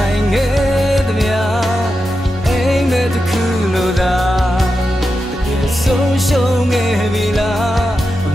爱我的呀，爱我的苦劳啊，但是受伤的我，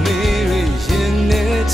没有眼泪滴。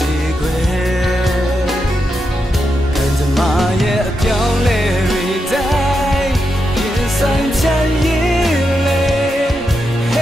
看着妈也凋零的，脸上沾眼泪，嘿，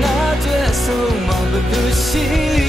拿着手摸不着心。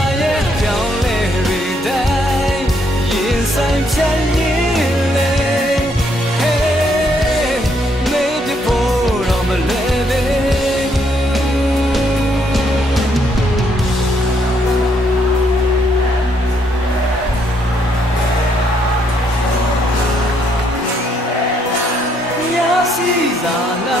စီစာနာ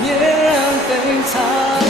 မြေရန်တိမ်ချာ